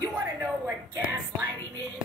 You want to know what gaslighting is?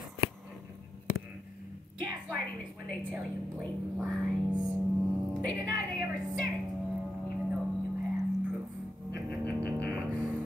Gaslighting is when they tell you blatant lies. They deny they ever said it, even though you have proof.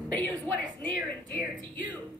they use what is near and dear to you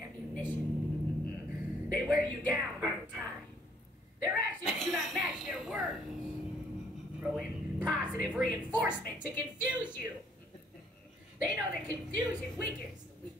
ammunition. They wear you down over time. Their actions do not match their words. Throw in positive reinforcement to confuse you. They know that confusion weakens the people.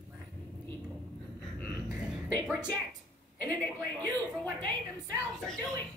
They project, and then they blame you for what they themselves are doing.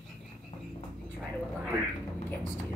They try to align against you,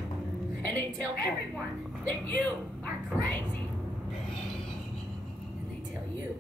and then tell everyone that you are crazy. And they tell you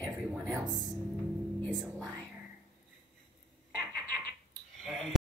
everyone else is a liar.